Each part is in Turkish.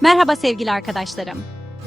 Merhaba sevgili arkadaşlarım.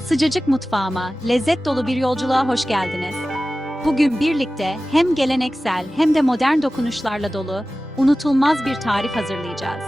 Sıcacık mutfağıma, lezzet dolu bir yolculuğa hoş geldiniz. Bugün birlikte hem geleneksel hem de modern dokunuşlarla dolu, unutulmaz bir tarif hazırlayacağız.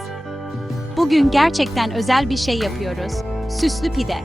Bugün gerçekten özel bir şey yapıyoruz. Süslü pide.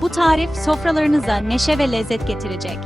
Bu tarif sofralarınıza neşe ve lezzet getirecek.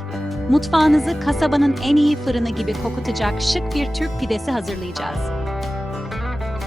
Mutfağınızı kasabanın en iyi fırını gibi kokutacak şık bir Türk pidesi hazırlayacağız.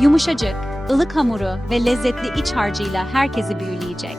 Yumuşacık, ılık hamuru ve lezzetli iç harcıyla herkesi büyüleyecek.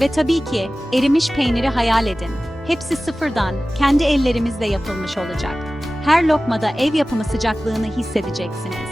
Ve tabii ki erimiş peyniri hayal edin. Hepsi sıfırdan, kendi ellerimizle yapılmış olacak. Her lokmada ev yapımı sıcaklığını hissedeceksiniz.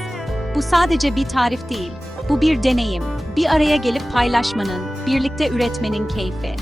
Bu sadece bir tarif değil, bu bir deneyim. Bir araya gelip paylaşmanın, birlikte üretmenin keyfi.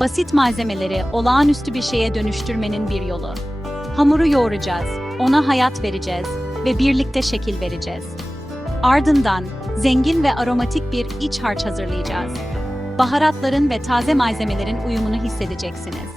Basit malzemeleri olağanüstü bir şeye dönüştürmenin bir yolu. Hamuru yoğuracağız, ona hayat vereceğiz ve birlikte şekil vereceğiz. Ardından zengin ve aromatik bir iç harç hazırlayacağız. Baharatların ve taze malzemelerin uyumunu hissedeceksiniz.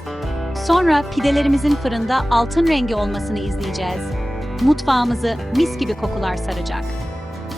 Sonra pidelerimizin fırında altın rengi olmasını izleyeceğiz. Mutfağımızı mis gibi kokular saracak.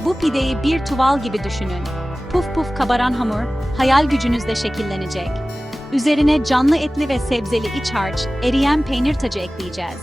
Bu pideyi bir tuval gibi düşünün. Puf puf kabaran hamur hayal gücünüzde şekillenecek. Üzerine canlı etli ve sebzeli iç harç, eriyen peynir tacı ekleyeceğiz.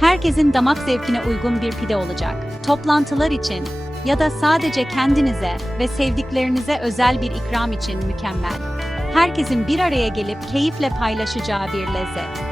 Herkesin damak zevkine uygun bir pide olacak. Toplantılar için ya da sadece kendinize ve sevdiklerinize özel bir ikram için mükemmel. Herkesin bir araya gelip keyifle paylaşacağı bir lezzet.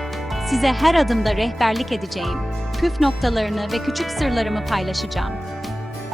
Size her adımda rehberlik edeceğim. Püf noktalarını ve küçük sırlarımı paylaşacağım.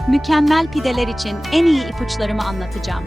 Mükemmel pideler için en iyi ipuçlarımı anlatacağım.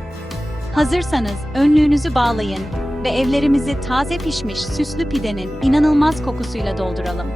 Hazırsanız önlüğünüzü bağlayın ve evlerimizi taze pişmiş süslü pidenin inanılmaz kokusuyla dolduralım.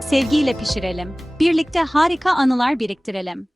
Sevgiyle pişirelim. Birlikte harika anılar biriktirelim.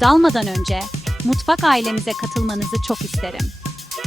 Dalmadan önce mutfak ailemize katılmanızı çok isterim.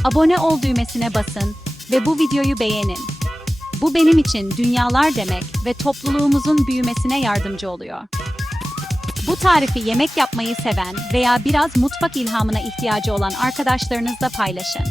Abone ol düğmesine basın ve bu videoyu beğenin. Bu benim için dünyalar demek ve topluluğumuzun büyümesine yardımcı oluyor. Bu tarifi yemek yapmayı seven veya biraz mutfak ilhamına ihtiyacı olan arkadaşlarınızla paylaşın.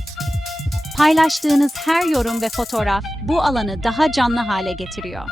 Paylaştığınız her yorum ve fotoğraf bu alanı daha canlı hale getiriyor.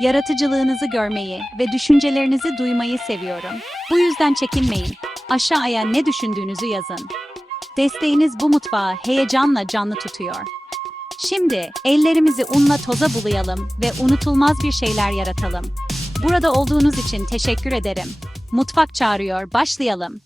Yaratıcılığınızı görmeyi ve düşüncelerinizi duymayı seviyorum. Bu yüzden çekinmeyin. Aşağıya ne düşündüğünüzü yazın. Desteğiniz bu mutfağı heyecanla canlı tutuyor. Şimdi ellerimizi unla toza bulayalım ve unutulmaz bir şeyler yaratalım. Burada olduğunuz için teşekkür ederim. Mutfak çağırıyor, başlayalım.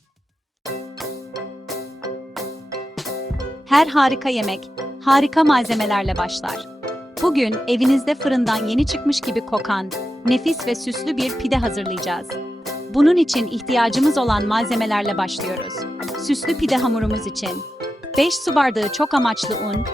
Her harika yemek, harika malzemelerle başlar. Bugün evinizde fırından yeni çıkmış gibi kokan, nefis ve süslü bir pide hazırlayacağız. Bunun için ihtiyacımız olan malzemelerle başlıyoruz. Süslü pide hamurumuz için 5 su bardağı çok amaçlı un,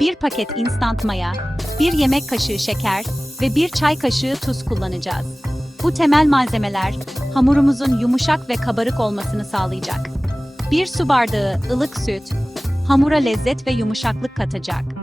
1 paket instant maya, 1 yemek kaşığı şeker ve 1 çay kaşığı tuz kullanacağız. Bu temel malzemeler hamurumuzun yumuşak ve kabarık olmasını sağlayacak. 1 su bardağı ılık süt, hamura lezzet ve yumuşaklık katacak.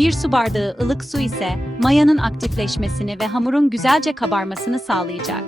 1 su bardağı ılık su ise mayanın aktifleşmesini ve hamurun güzelce kabarmasını sağlayacak.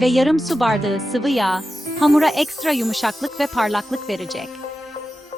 Ve yarım su bardağı sıvı yağ hamura ekstra yumuşaklık ve parlaklık verecek.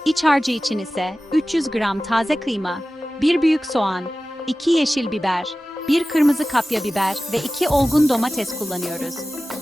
İç harcı için ise 300 gram taze kıyma, 1 büyük soğan, 2 yeşil biber, 1 kırmızı kapya biber ve 2 olgun domates kullanıyoruz.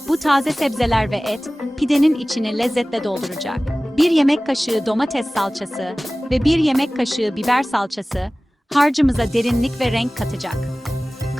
Bu taze sebzeler ve et pidenin içini lezzetle dolduracak. 1 yemek kaşığı domates salçası ve 1 yemek kaşığı biber salçası harcımıza derinlik ve renk katacak.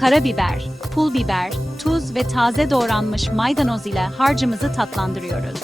Karabiber, pul biber, tuz ve taze doğranmış maydanoz ile harcımızı tatlandırıyoruz.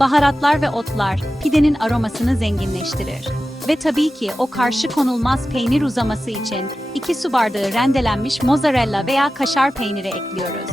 Baharatlar ve otlar pidenin aromasını zenginleştirir. Ve tabii ki o karşı konulmaz peynir uzaması için 2 su bardağı rendelenmiş mozzarella veya kaşar peyniri ekliyoruz.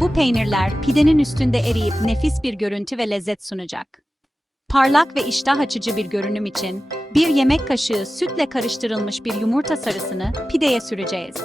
Bu peynirler pidenin üstünde eriyip nefis bir görüntü ve lezzet sunacak. Parlak ve iştah açıcı bir görünüm için bir yemek kaşığı sütle karıştırılmış bir yumurta sarısını pideye süreceğiz.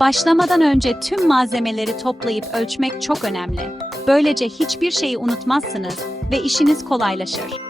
Başlamadan önce tüm malzemeleri toplayıp ölçmek çok önemli. Böylece hiçbir şeyi unutmazsınız ve işiniz kolaylaşır.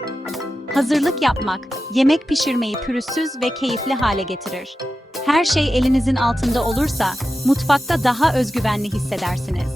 Hazırlık yapmak, yemek pişirmeyi pürüzsüz ve keyifli hale getirir. Her şey elinizin altında olursa mutfakta daha özgüvenli hissedersiniz.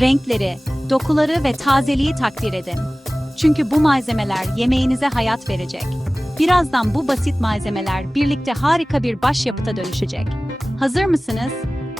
Renkleri, dokuları ve tazeliği takdir edin. Çünkü bu malzemeler yemeğinize hayat verecek. Birazdan bu basit malzemeler birlikte harika bir başyapıta dönüşecek. Hazır mısınız?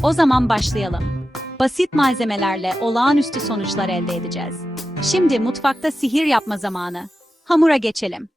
O zaman başlayalım. Basit malzemelerle olağanüstü sonuçlar elde edeceğiz. Şimdi mutfakta sihir yapma zamanı. Hamura geçelim.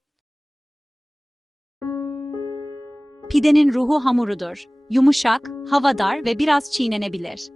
Pidenin ruhu hamurudur. Yumuşak, havadar ve biraz çiğnenebilir.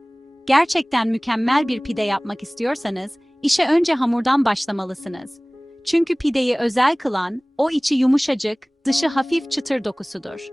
Gerçekten mükemmel bir pide yapmak istiyorsanız, işe önce hamurdan başlamalısınız. Çünkü pideyi özel kılan, o içi yumuşacık, dışı hafif çıtır dokusudur.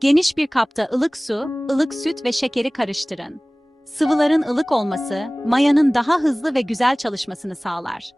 Geniş bir kapta ılık su, ılık süt ve şekeri karıştırın. Sıvıların ılık olması, mayanın daha hızlı ve güzel çalışmasını sağlar.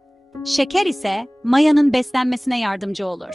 Şeker ise mayanın beslenmesine yardımcı olur.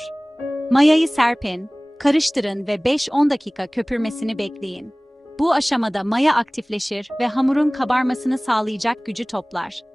Mayayı serpin, karıştırın ve 5-10 dakika köpürmesini bekleyin. Bu aşamada maya aktifleşir ve hamurun kabarmasını sağlayacak gücü toplar.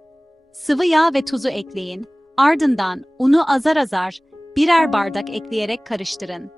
Sıvı yağ ve tuzu ekleyin, ardından unu azar azar birer bardak ekleyerek karıştırın.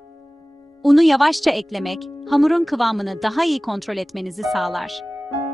Unu yavaşça eklemek, hamurun kıvamını daha iyi kontrol etmenizi sağlar.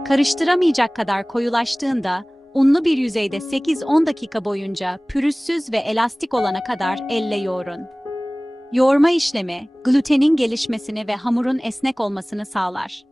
Karıştıramayacak kadar koyulaştığında, unlu bir yüzeyde 8-10 dakika boyunca pürüzsüz ve elastik olana kadar elle yoğurun. Yoğurma işlemi, glutenin gelişmesini ve hamurun esnek olmasını sağlar.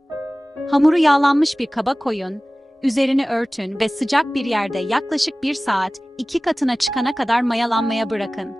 Hamuru yağlanmış bir kaba koyun, üzerini örtün ve sıcak bir yerde yaklaşık 1 saat, 2 katına çıkana kadar mayalanmaya bırakın.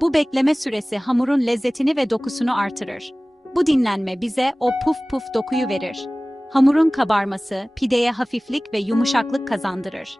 Bu bekleme süresi hamurun lezzetini ve dokusunu artırır. Bu dinlenme bize o puf puf dokuyu verir. Hamurun kabarması pideye hafiflik ve yumuşaklık kazandırır.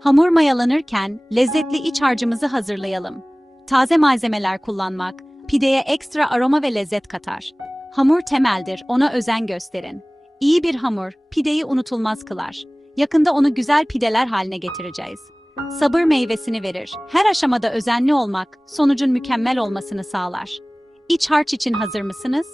Hamur mayalanırken lezzetli iç harcımızı hazırlayalım. Taze malzemeler kullanmak pideye ekstra aroma ve lezzet katar. Hamur temeldir, ona özen gösterin. İyi bir hamur pideyi unutulmaz kılar. Yakında onu güzel pideler haline getireceğiz. Sabır meyvesini verir. Her aşamada özenli olmak sonucun mükemmel olmasını sağlar. İç harç için hazır mısınız?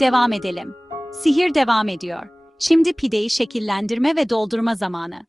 Devam edelim. Sihir devam ediyor. Şimdi pideyi şekillendirme ve doldurma zamanı.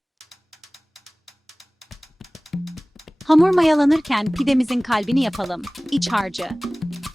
Hamur mayalanırken pidemizin kalbini yapalım. İç harcı.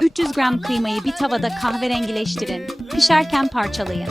300 gram kıymayı bir tavada kahverengileştirin. Pişerken parçalayın.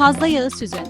Fazla yağı süzün.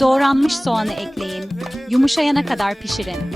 Doğranmış soğanı ekleyin. Yumuşayana kadar pişirin.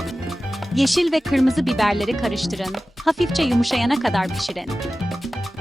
Yeşil ve kırmızı biberleri karıştırın. Hafifçe yumuşayana kadar pişirin.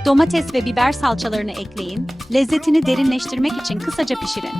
Domates ve biber salçalarını ekleyin. Lezzetini derinleştirmek için kısaca pişirin.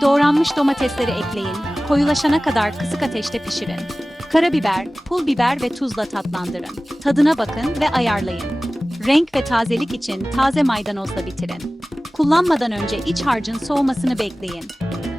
Doğranmış domatesleri ekleyin. Koyulaşana kadar kısık ateşte pişirin. Karabiber, pul biber ve tuzla tatlandırın. Tadına bakın ve ayarlayın. Renk ve tazelik için taze maydanozla bitirin. Kullanmadan önce iç harcın soğumasını bekleyin.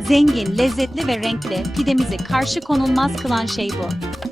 Zengin, lezzetli ve renkli pidemizi karşı konulmaz kılan şey bu.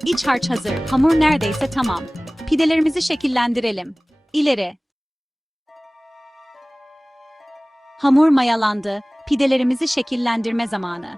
İç harç hazır, hamur neredeyse tamam. Pidelerimizi şekillendirelim. İleri. Hamur mayalandı, pidelerimizi şekillendirme zamanı.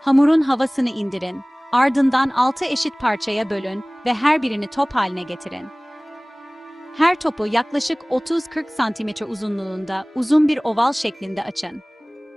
Hamurun havasını indirin, ardından 6 eşit parçaya bölün ve her birini top haline getirin. Her topu yaklaşık 30-40 cm uzunluğunda uzun bir oval şeklinde açın.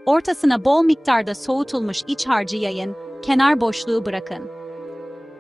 Ortasına bol miktarda soğutulmuş iç harcı yayın, kenar boşluğu bırakın.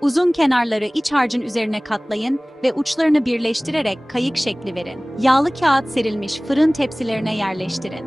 Uzun kenarları iç harcın üzerine katlayın ve uçlarını birleştirerek kayık şekli verin. Yağlı kağıt serilmiş fırın tepsilerine yerleştirin.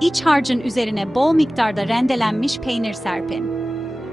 İç harcın üzerine bol miktarda rendelenmiş peynir serpin.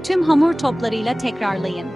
Tüm hamur toplarıyla tekrarlayın.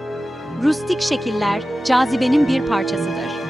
Rustik şekiller cazibenin bir parçasıdır.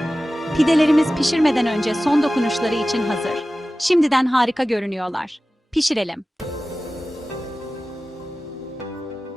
Pidelerimiz pişirmeden önce son dokunuşları için hazır. Şimdiden harika görünüyorlar. Pişirelim.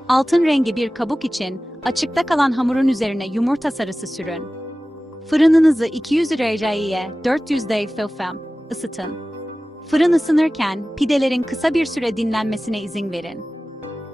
Altın rengi bir kabuk için açıkta kalan hamurun üzerine yumurta sarısı sürün. Fırınınızı 200 dereceye 400 Fm ısıtın. Fırın ısınırken pidelerin kısa bir süre dinlenmesine izin verin.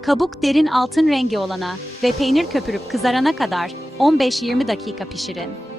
Kabuk derin altın rengi olana ve peynir köpürüp kızarana kadar 15-20 dakika pişirin.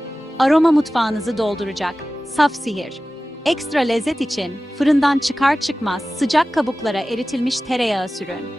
Aroma mutfağınızı dolduracak. Saf sihir. Ekstra lezzet için fırından çıkar çıkmaz sıcak kabuklara eritilmiş tereyağı sürün.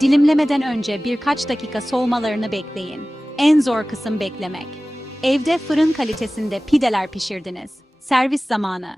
Dilimlemeden önce birkaç dakika soğumalarını bekleyin. En zor kısım beklemek. Evde fırın kalitesinde pideler pişirdiniz. Servis zamanı.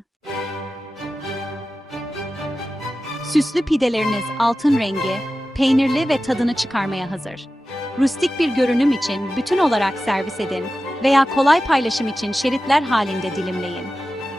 Süslü pideleriniz altın rengi, peynirli ve tadını çıkarmaya hazır. Rustik bir görünüm için bütün olarak servis edin veya kolay paylaşım için şeritler halinde dilimleyin.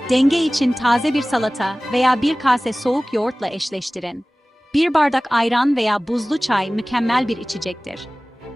Denge için taze bir salata veya bir kase soğuk yoğurtla eşleştirin. Bir bardak ayran veya buzlu çay mükemmel bir içecektir.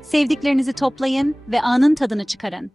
Sevdiklerinizi toplayın ve anın tadını çıkarın.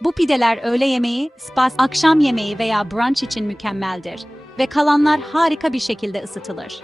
Bu pideler öğle yemeği, spas, akşam yemeği veya brunch için mükemmeldir ve kalanlar harika bir şekilde ısıtılır.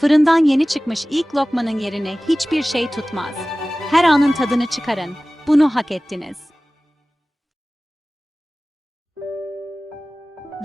Fırından yeni çıkmış ilk lokmanın yerine hiçbir şey tutmaz. Her anın tadını çıkarın. Bunu hak ettiniz.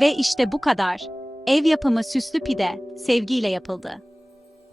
Ve işte bu kadar. Ev yapımı süslü pide sevgiyle yapıldı.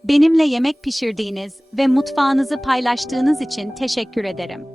Benimle yemek pişirdiğiniz ve mutfağınızı paylaştığınız için teşekkür ederim.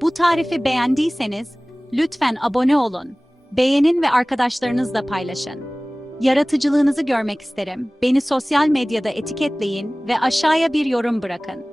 Bu tarifi beğendiyseniz lütfen abone olun, beğenin ve arkadaşlarınızla paylaşın. Yaratıcılığınızı görmek isterim. Beni sosyal medyada etiketleyin ve aşağıya bir yorum bırakın.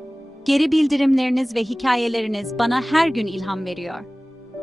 Geri bildirimleriniz ve hikayeleriniz bana her gün ilham veriyor.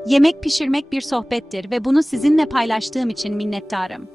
Yemek pişirmek bir sohbettir ve bunu sizinle paylaştığım için minnettarım.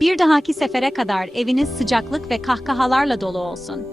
Bir dahaki sefere kadar eviniz sıcaklık ve kahkahalarla dolu olsun.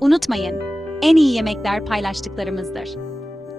Unutmayın, en iyi yemekler paylaştıklarımızdır.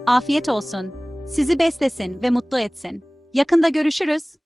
Afiyet olsun, sizi beslesin ve mutlu etsin. Yakında görüşürüz.